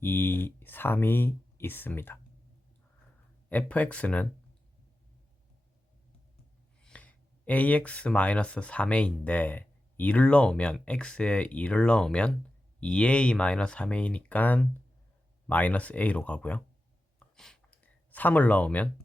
2, 3이 있습니다. fx는 ax-3a인데 2를 넣으면 x에 2를 넣으면 2a-3a니까 마이너스 a로 가고요. 3을 넣으면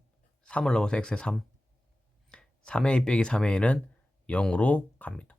3을 넣어서 x에 3 3a 빼기 3a는 0으로 갑니다.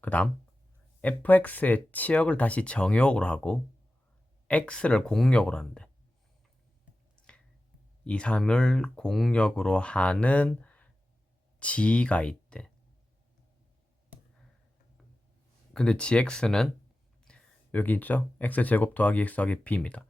그 다음 fx의 치역을 다시 정역으로 하고 x를 공역으로 하는데 이 3을 공역으로 하는 g가 있대. 근데 gx는 여기 있죠? x제곱 더하기 x 더하기 b입니다.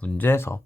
문제에서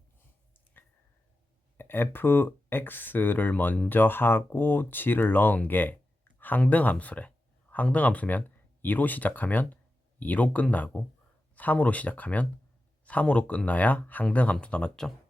fx를 먼저 하고 g를 넣은 게 항등함수래. 항등함수면 2로 시작하면 2로 끝나고 3으로 시작하면 3으로 끝나야 항등 함수다 맞죠?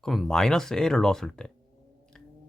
그러면 마이너스 a를 넣었을 때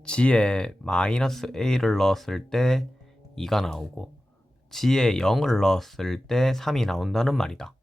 g에 마이너스 a를 넣었을 때 2가 나오고 g에 0을 넣었을 때 3이 나온다는 말이다.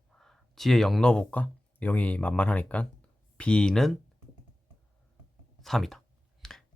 g에 0 넣어볼까? 0이 만만하니까 b는 3이다.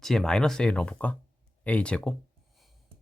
g에 마이너스 a를 넣어볼까? a 제곱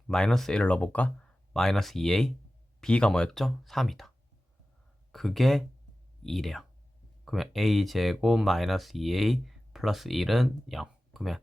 마이너스 a를 넣어볼까? 마이너스 2a b가 뭐였죠? 3이다. 그게 2래요. 그러면 a 제곱 마이너스 2a 플러스 1은 0. 그러면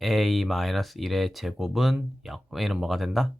a 마이너스 1의 제곱은 0. 그럼 a는 뭐가 된다?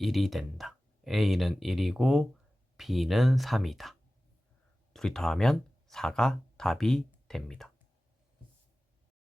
1이 된다. a는 1이고 b는 3이다. 둘이 더하면 4가 답이 됩니다.